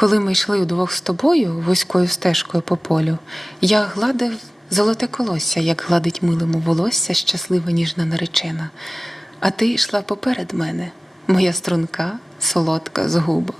Коли ми йшли удвох з тобою вузькою стежкою по полю, я гладив золоте колосся, як гладить милому волосся щаслива ніжна наречена. А ти йшла поперед мене, моя струнка, солодка згуба.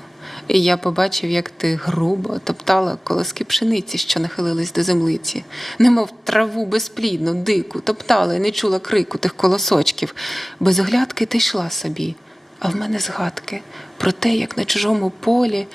І я побачив, як ти грубо топтала колоски пшениці, що нахилились до землиці, немов траву безплідну, дику, топтала і не чула крику тих колосочків. Без оглядки ти йшла собі, а в мене згадки про те, як на чужому полі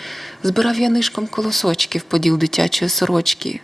збирав я нишком колосочків поділ дитячої сорочки.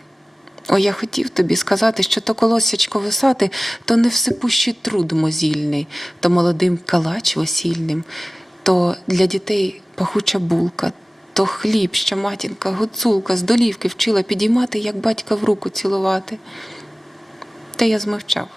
О, я хотів тобі сказати, що то колосячко висати, то не всепущий труд мозільний, то молодим калач весільним, то для дітей пахуча булка, то хліб, що матінка гуцулка з долівки вчила підіймати, як батька в руку цілувати. Та я змовчав.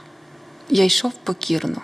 Я йшов покірно,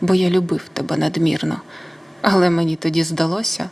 бо я любив тебе надмірно. Але мені тоді здалося,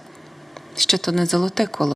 що то не золоте коло.